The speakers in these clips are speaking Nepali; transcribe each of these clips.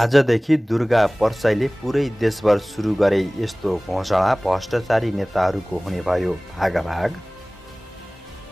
आजदेखि दुर्गा पर्साईले पुरै देशभर सुरु गरे यस्तो घोषणा भ्रष्टाचारी नेताहरूको हुने भयो। भागाभाग।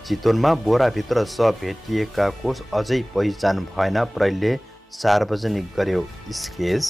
चितवनमा बोराभित्र स भेटिएका कोष अझै पहिचान भएन प्रहरीले सार्वजनिक गर्यो स्केच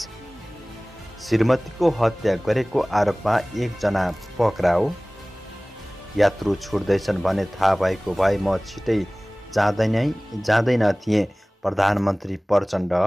श्रीमतीको हत्या गरेको आरोपमा एकजना पक्राउ। यात्रु छुट्दैछन् भने थाहा भएको भए म छिटै जाँदैन जाँदैन थिएँ प्रधानमन्त्री प्रचण्ड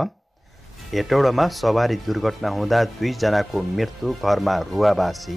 हेटौडामा सवारी दुर्घटना हुँदा दुईजनाको मृत्यु घरमा रुवावासी।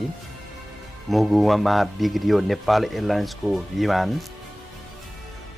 मुगुवामा बिग्रियो नेपाल एयरलाइन्सको विमान।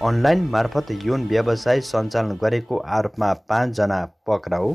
अनलाइन मार्फत यौन व्यवसाय सञ्चालन गरेको आरोपमा पाँचजना पक्राउ।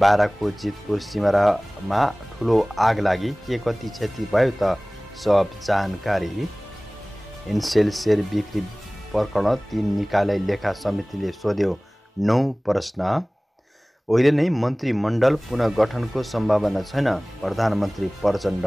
बाह्रको जितपुर सिमरामा ठुलो आग लागि के कति क्षति भयो त सब जानकारी। इन्सेल सेयर बिक्री प्रकरण तिन निकाय लेखा समितिले सोध्यो नौ प्रश्न। अहिले नै मन्त्रीमण्डल पुनर्गठनको सम्भावना छैन। प्रधानमन्त्री प्रचण्ड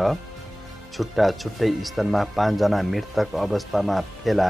छुट्टा छुट्टै स्थानमा पाँचजना मृतक अवस्थामा फेला।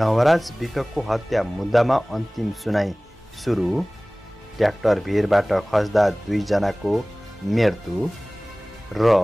नवराज विकको हत्या मुद्दामा अन्तिम सुनाइ सुरु। ट्र्याक्टर भिरबाट खस्दा दुईजनाको मृत्यु र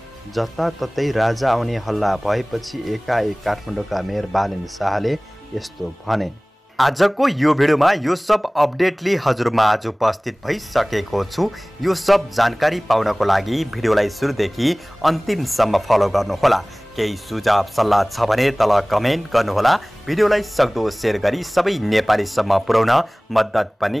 जताततै राजा आउने हल्ला भएपछि एकाएक काठमाडौँका मेयर बालेन शाहले यस्तो भने। आजको यो भिडियोमा यो सब अपडेटले हजुरमा आज उपस्थित भइसकेको छु। यो सब जानकारी पाउनको लागि भिडियोलाई सुरुदेखि अन्तिमसम्म फलो गर्नुहोला। केही सुझाव सल्लाह छ भने तल कमेन्ट गर्नुहोला। भिडियोलाई सक्दो सेयर गरी सबै नेपालीसम्म पुर्याउन मद्दत पनि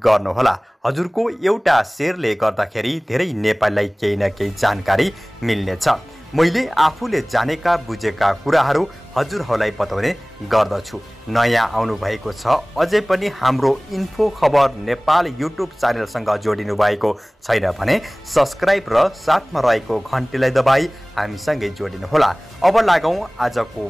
गर्नुहोला। हजुरको एउटा सेयरले गर्दाखेरि धेरै नेपालीलाई केही न केही जानकारी मिल्नेछ। मैले आफूले जानेका बुझेका कुराहरू हजुरहरूलाई बताउने गर्दछु। नयाँ आउनुभएको छ अझै पनि हाम्रो इन्फो खबर नेपाल युट्युब च्यानलसँग जोडिनु भएको छैन भने सब्सक्राइब र साथमा रहेको घन्टीलाई दबाई हामीसँगै जोडिनुहोला। अब लागौँ आजको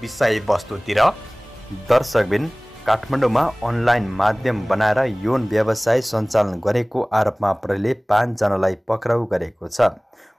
विषयवस्तुतिर। दर्शकबिन काठमाडौँमा अनलाइन माध्यम बनाएर यौन व्यवसाय सञ्चालन गरेको आरोपमा प्रहरीले पाँचजनालाई पक्राउ गरेको छ।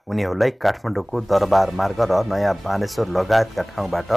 उनीहरूलाई काठमाडौँको दरबार मार्ग र नयाँ बानेश्वर लगायतका ठाउँबाट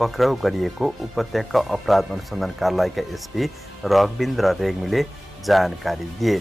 पक्राउ गरिएको उपत्यका अपराध अनुसन्धान कार्यालयका एसपी रघविन्द्र रेग्मीले जानकारी दिए।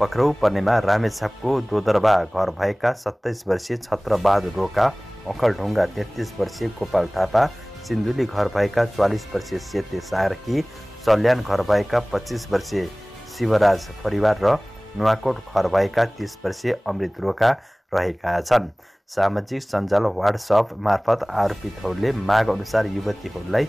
पक्राउ पर्नेमा रामेछापको दोदरबा घर भएका सत्ताइस वर्षीय छत्रबहादुर रोका अखलढुङ्गा तेत्तिस वर्षीय गोपाल थापा सिन्धुली घर भएका चालिस वर्षीय सेते सार्की सल्यान घर भएका पच्चिस वर्षीय शिवराज परिवार र नुवाकोट घर भएका तिस वर्षीय अमृत रोका रहेका छन्। सामाजिक सञ्जाल वाट्सएप मार्फत आरोपितहरूले माग अनुसार युवतीहरूलाई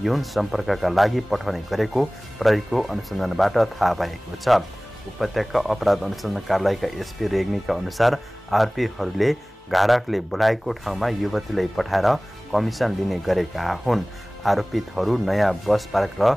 यौन सम्पर्कका लागि पठाउने गरेको प्रहरीको अनुसन्धानबाट थाहा भएको छ। उपत्यका अपराध अनुसन्धान कार्यालयका एसपी रेग्मीका अनुसार आरोपीहरूले घारकले बोलाएको ठाउँमा युवतीलाई पठाएर कमिसन लिने गरेका हुन्। आरोपितहरू नयाँ बस पार्क र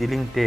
तिलिङटे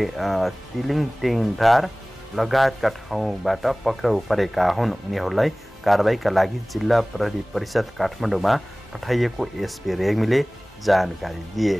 तिलिङटेङधार लगायतका ठाउँबाट पक्राउ परेका हुन्। उनीहरूलाई कारवाहीका लागि जिल्ला प्रहरी परिषद काठमाडौँमा पठाइएको एसपी रेग्मीले जानकारी दिए।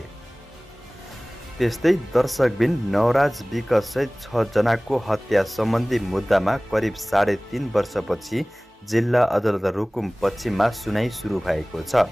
त्यस्तै दर्शकबिन नवराज विकसहित छजनाको हत्या सम्बन्धी मुद्दामा करिब साढे तिन वर्षपछि जिल्ला अदालत रुकुम पश्चिममा सुनाइ सुरु भएको छ।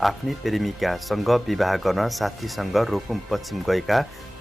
आफ्नै प्रेमिकासँग विवाह गर्न साथीसँग रुकुम पश्चिम गएका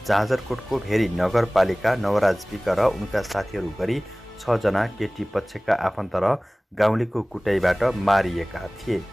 जाजरकोटको भेरी नगरपालिका नवराज विक र उनका साथीहरू गरी छजना केटी पक्षका आफन्त र गाउँलेको कुटाइबाट मारिएका थिए।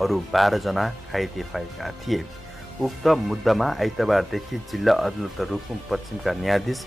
अरू बाह्रजना घाइते भएका थिए। उक्त मुद्दामा आइतबारदेखि जिल्ला अदालत रुकुम पश्चिमका न्यायाधीश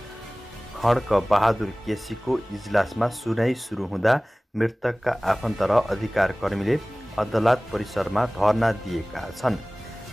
खड्क बहादुर केसीको इजलासमा सुनाइ सुरु हुँदा मृतकका आफन्त र अधिकारकर्मीले अदालत परिसरमा धर्ना दिएका छन्।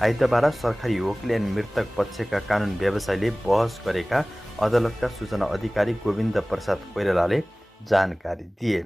आइतबार सरकारी वकिल एन्ड मृतक पक्षका कानुन व्यवसायले बहस गरेका अदालतका सूचना अधिकारी गोविन्द प्रसाद कोइरालाले जानकारी दिए।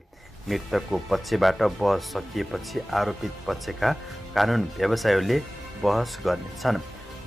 मृतकको पक्षबाट बहस सकिएपछि आरोपित पक्षका कानुन व्यवसायीहरूले बहस गर्नेछन्।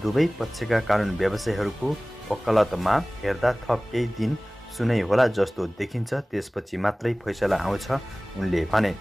दुवै पक्षका कानुन व्यवसायीहरूको वकालतमा हेर्दा थप केही दिन सुनै होला जस्तो देखिन्छ त्यसपछि मात्रै फैसला आउँछ उनले भने।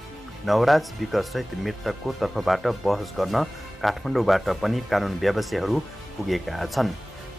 नवराज विकससहित मृतकको तर्फबाट बहस गर्न काठमाडौँबाट पनि कानुन व्यवसायीहरू पुगेका छन्।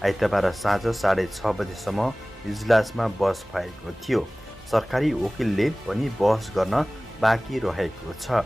आइतबार साँझ साढे छ बजेसम्म इजलासमा बहस भएको थियो। सरकारी वकिलले पनि बहस गर्न बाँकी रहेको छ।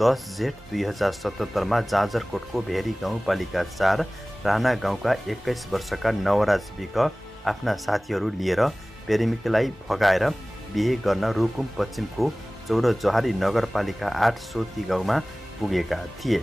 दस जेठ दुई हजार सतहत्तरमा जाजरकोटको भेरी गाउँपालिका चार राणा गाउँका एक्काइस वर्षका नवराज विक आफ्ना साथीहरू लिएर प्रेमिकलाई भगाएर बिहे गर्न रुकुम पश्चिमको चौरजोहारी नगरपालिका आठ सोती गाउँमा पुगेका थिए।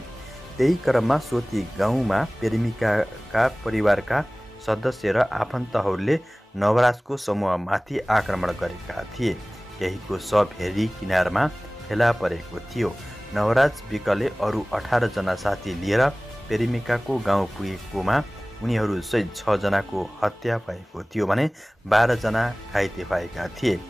त्यही क्रममा सोती गाउँमा प्रेमिकाका परिवारका सदस्य र आफन्तहरूले नवराजको समूहमाथि आक्रमण गरेका थिए। केहीको सब हेरी किनारमा फेला परेको थियो। नवराज विकले अरू अठारजना साथी लिएर प्रेमिकाको गाउँ पुगेकोमा उनीहरूसहित छजनाको हत्या भएको थियो भने बाह्रजना घाइते भएका थिए।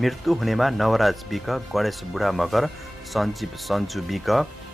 मृत्यु हुनेमा नवराज विक गणेश बुढा मगर सञ्जीव सन्जु विक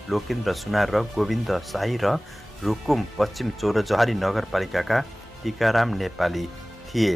लोकेन्द्र सुनार र गोविन्द साई र रुकुम पश्चिम चौरजहारी नगरपालिकाका टिकाराम नेपाली थिए।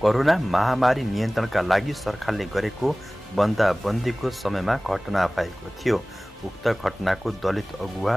कोरोना महामारी नियन्त्रणका लागि सरकारले गरेको बन्दाबन्दीको समयमा घटना भएको थियो। उक्त घटनाको दलित अगुवा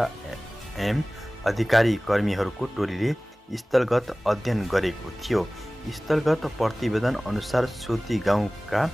एम अधिकारी कर्मीहरूको टोलीले स्थलगत अध्ययन गरेको थियो। स्थलगत प्रतिवेदन अनुसार सोती गाउँका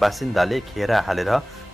बासिन्दाले घेरा हालेर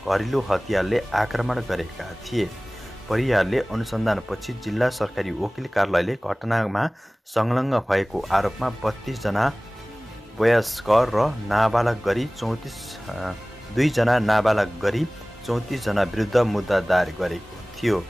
घरेलु हतियारले आक्रमण गरेका थिए। परिवारले अनुसन्धानपछि जिल्ला सरकारी वकिल कार्यालयले घटनामा संलग्न भएको आरोपमा बत्तिसजना वयस्कर र नाबालक गरी चौतिस दुईजना नाबालक गरी चौतिसजना विरुद्ध मुद्दा दायर गरेको थियो।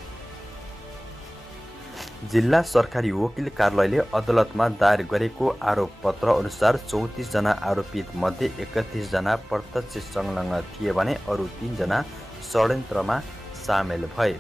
जिल्ला सरकारी वकिल कार्यालयले अदालतमा दायर गरेको आरोपपत्र अनुसार चौतिसजना आरोपित मध्ये एकतिसजना प्रत्यक्ष संलग्न थिए भने अरू तिनजना षड्यन्त्रमा सामेल भए।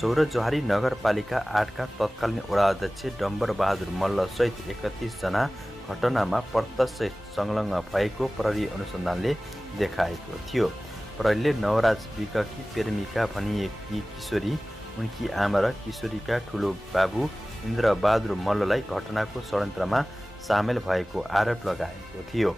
चौरजोहारी नगरपालिका आठका तत्कालीन वडा अध्यक्ष डम्बर बहादुर मल्लसहित एकतिसजना घटनामा प्रत्यक्ष संलग्न भएको प्रहरी अनुसन्धानले देखाएको थियो। प्रहरीले नवराज विककी प्रेमिका भनिएकी किशोरी उनकी आमा र किशोरीका ठुलो बाबु इन्द्रबहादुर मल्ललाई घटनाको षड्यन्त्रमा सामेल भएको आरोप लगाएको थियो।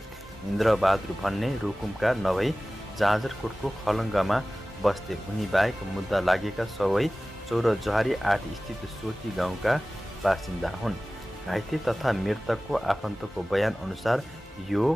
इन्द्रबहादुर भन्ने रुकुमका नभई जाजरकोटको खलङ्गामा बस्थे। उनी बाहेक मुद्दा लागेका सबै चौरजहारी आठ स्थित सोती गाउँका बासिन्दा हुन्। घाइते तथा मृतकको आफन्तको बयान अनुसार यो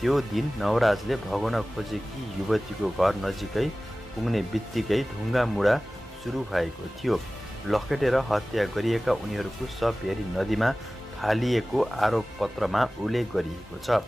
त्यो दिन नवराजले भगाउन खोजेकी युवतीको घर नजिकै पुग्ने बित्तिकै ढुङ्गा मुढा सुरु भएको थियो। लखेटेर हत्या गरिएका उनीहरूको सब हेरी नदीमा फालिएको आरोपपत्रमा उल्लेख गरिएको छ।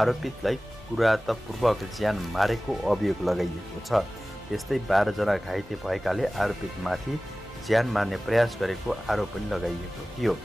आरोपितलाई कुरातपूर्वक ज्यान मारेको अभियोग लगाइएको छ। त्यस्तै बाह्रजना घाइते भएकाले आरोपितमाथि ज्यान मार्ने प्रयास गरेको आरोप पनि लगाइएको थियो।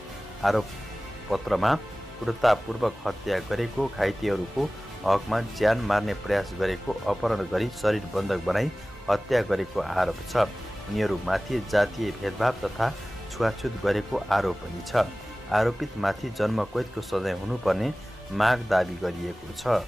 आरोपपत्रमा क्रूरतापूर्वक हत्या गरेको घाइतेहरूको हकमा ज्यान मार्ने प्रयास गरेको अपहरण गरी शरीर बन्धक बनाई हत्या गरेको आरोप छ। उनीहरूमाथि जातीय भेदभाव तथा छुवाछुत गरेको आरोप पनि छ। आरोपितमाथि जन्मकैदको सजाय हुनुपर्ने माग दावी गरिएको छ।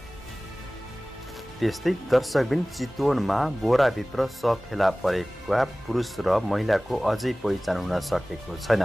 त्यस्तै दर्शकबिन चितवनमा बोराभित्र सब फेला परेका पुरुष र महिलाको अझै पहिचान हुन सकेको छैन।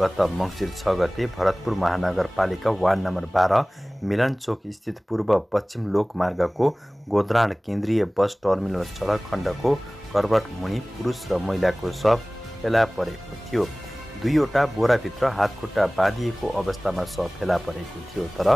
गत मङ्सिर छ गते भरतपुर महानगरपालिका वार्ड नम्बर बाह्र मिलन चोक स्थित पूर्व पश्चिम लोकमार्गको गोद्राण केन्द्रीय बस टर्मिनल सडक खण्डको करबट मुनि पुरुष र महिलाको शव फेला परेको थियो। दुईवटा बोराभित्र हातखुट्टा बाँधिएको अवस्थामा शव फेला परेको थियो तर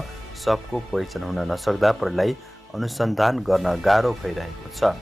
सबको पहिचान हुन नसक्दा प्रहरीलाई अनुसन्धान गर्न गाह्रो भइरहेको छ।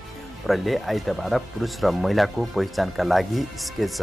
प्रहरीले आइतबार पुरुष र महिलाको पहिचानका लागि स्केच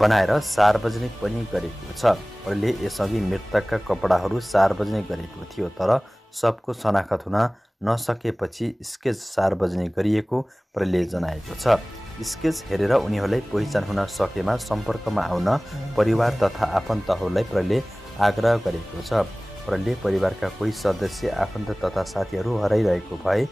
बनाएर सार्वजनिक पनि गरेको छ। प्रहरीले यसअघि मृतकका कपडाहरू सार्वजनिक गरेको थियो तर सबको शनाखत हुन नसकेपछि स्केच सार्वजनिक गरिएको प्रहरीले जनाएको छ। स्केच हेरेर उनीहरूलाई पहिचान हुन सकेमा सम्पर्कमा आउन परिवार तथा आफन्तहरूलाई प्रहरीले आग्रह गरेको छ। प्रहरीले परिवारका कोही सदस्य आफन्त तथा साथीहरू हराइरहेको भए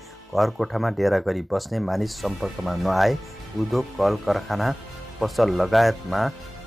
घर कोठामा डेरा गरी बस्ने मानिस सम्पर्कमा नआए उद्योग कल कारखाना पसल लगायतमा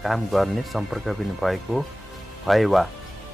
काम गर्ने सम्पर्कबिन भएको भए वा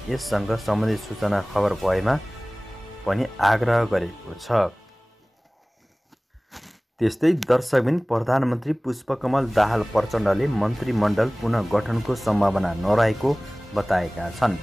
यससँग सम्बन्धित सूचना खबर भएमा पनि आग्रह गरेको छ। त्यस्तै दर्शकबिन प्रधानमन्त्री पुष्पकमल दाहाल प्रचण्डले मन्त्रीमण्डल पुनः सम्भावना नरहेको बताएका छन्।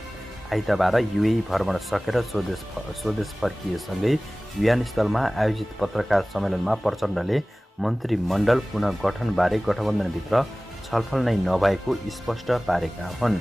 आइतबार युए भ्रमण सकेर स्वदेश स्वदेश फर्किएसँगै विमानस्थलमा आयोजित पत्रकार सम्मेलनमा प्रचण्डले मन्त्रीमण्डल पुनः गठनबारे गठबन्धनभित्र छलफल नै नभएको स्पष्ट पारेका हुन्।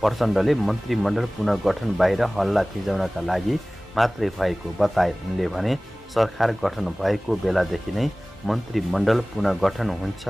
प्रचण्डले मन्त्रीमण्डल पुनः बाहिर हल्ला फिजाउनका लागि मात्रै भएको बताए उनले भने सरकार गठन भएको बेलादेखि नै मन्त्रीमण्डल पुनः गठन हुन्छ।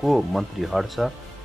को मन्त्री हट्छ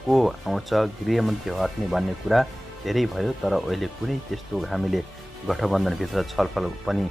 को आउँछ गृहमन्त्री हट्ने भन्ने कुरा धेरै भयो तर अहिले कुनै त्यस्तो हामीले गठबन्धनभित्र छलफल पनि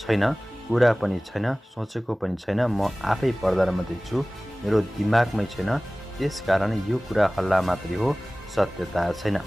छैन कुरा पनि छैन सोचेको पनि छैन। म आफै प्रधानमन्त्री छु मेरो दिमागमै छैन। त्यसकारण यो कुरा हल्ला मात्रै हो सत्यता छैन।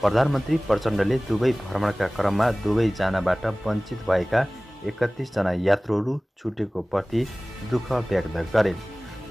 प्रधानमन्त्री प्रचण्डले दुवै भ्रमणका क्रममा दुवै जानबाट वञ्चित भएका एकतिसजना यात्रुहरू छुटेको प्रति दुःख व्यक्त गरे।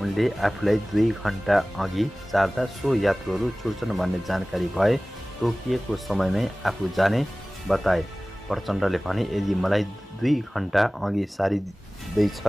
उनले आफूलाई दुई घन्टा अघि चार्दा सो यात्रुहरू छुट्छन् भन्ने जानकारी भए तोकिएको समयमै आफू जाने बताए। प्रचण्डले भने यदि मलाई दुई घन्टा अघि सारिँदैछ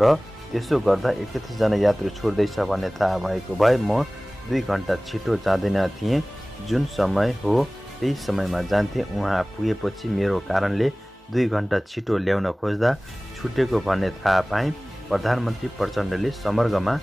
र त्यसो गर्दा एकतिसजना यात्रु छोड्दैछ भन्ने थाहा भएको भए म दुई घन्टा छिटो जाँदैन थिएँ। जुन समय हो त्यही समयमा जान्थेँ। उहाँ पुगेपछि मेरो कारणले दुई घन्टा छिटो ल्याउन खोज्दा छुटेको भन्ने थाहा पाएँ। प्रधानमन्त्री प्रचण्डले समर्गमा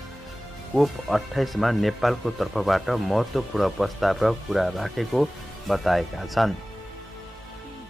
कोप अठाइसमा नेपालको तर्फबाट महत्त्वपूर्ण प्रस्ताव र कुरा राखेको बताएका छन्।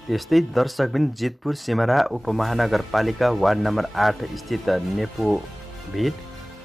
त्यस्तै दर्शकबिन जितपुर सिमरा उपमहानगरपालिका वार्ड नम्बर आठ स्थित नेपोभिट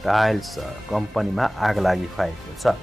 टाइल्स कम्पनीमा आग लागि भएको छ।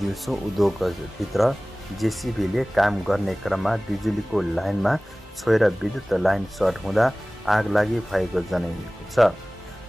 दिउँसो उद्योगभित्र जेसिबीले काम गर्ने क्रममा बिजुलीको लाइनमा छोएर विद्युत लाइन सर्ट हुँदा आग लागि भएको जनाइएको छ।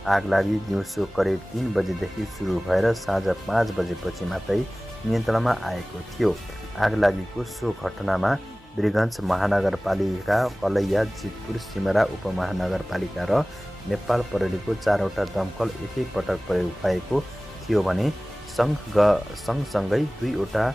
आग लागि दिउँसो करिब तिन बजेदेखि सुरु भएर साँझ पाँच बजेपछि मात्रै नियन्त्रणमा आएको थियो। आग लागेको सो घटनामा वीरगञ्ज महानगरपालिका कलैया जितपुर सिमरा उपमहानगरपालिका र नेपाल प्रहरीको चारवटा दमकल एकैपटक प्रयोग भएको थियो भने सँग सँगसँगै दुईवटा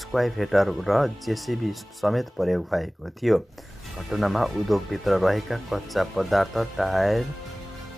स्क्वाइभेटर र जेसिबी समेत प्रयोग भएको थियो। घटनामा उद्योगभित्र रहेका कच्चा पदार्थ tyre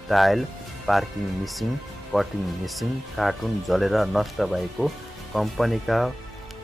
tile packing machine cutting machine carton जलेर नष्ट भएको कम्पनीका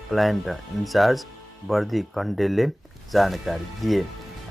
प्लान्ट इन्चार्ज वर्दी कण्डेलले जानकारी दिए।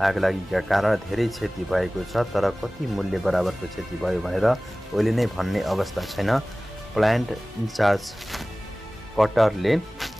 आगलागीका कारण धेरै क्षति भएको छ तर कति मूल्य बराबरको क्षति भयो भनेर अहिले नै भन्ने अवस्था छैन। प्लान्ट इन्चार्ज कटरले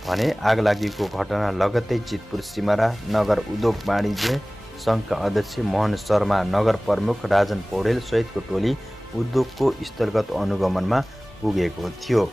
भने आगलागीको घटना लगत्तै चितपुर सिमरा नगर उद्योग वाणिज्य सङ्घका अध्यक्ष मोहन शर्मा नगर प्रमुख राजन पौडेल सहितको टोली उद्योगको स्थलगत अनुगमनमा पुगेको थियो।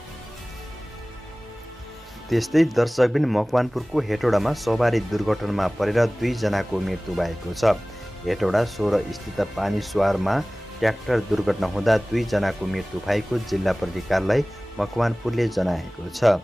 त्यस्तै दर्शकबिन मकवानपुरको हेटौडामा सवारी दुर्घटनामा परेर दुईजनाको मृत्यु भएको छ। हेटौडा सोह्र स्थित पानी स्वारमा ट्र्याक्टर दुर्घटना हुँदा दुईजनाको मृत्यु भएको जिल्ला प्रतिकारलाई मकवानपुरले जनाएको छ।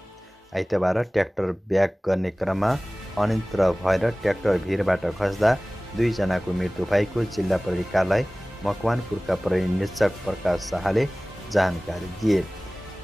आइतबार ट्र्याक्टर ब्याक गर्ने क्रममा अनित्र भएर ट्र्याक्टर भिरबाट खस्दा दुईजनाको मृत्यु भएको जिल्ला प्रतिकारलाई मकवानपुरका प्रहरी निरीक्षक प्रकाश शाहले जानकारी दिए।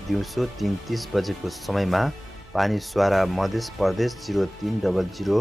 दिउँसो तिन तिस बजेको समयमा पानी स्वारा मध्य प्रदेश जिरो तिन डबल जिरो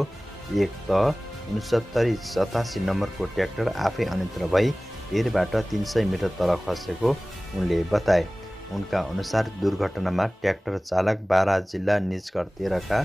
एक त उनसत्तरी सतासी नम्बरको ट्र्याक्टर आफै अनित्र भई भिरबाट तिन सय मिटर तल खसेको उनले बताए। उनका अनुसार दुर्घटनामा ट्र्याक्टर चालक बारा जिल्ला निजगढ तेह्रका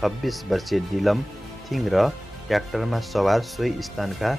छब्बिस वर्षीय डिलम थिङ र ट्र्याक्टरमा सवार सोही स्थानका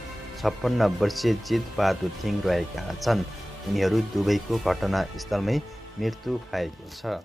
छप्पन्न वर्षीय जित बहादुर थिङ रहेका छन्। उनीहरू दुवैको घटनास्थलमै मृत्यु भएको छ।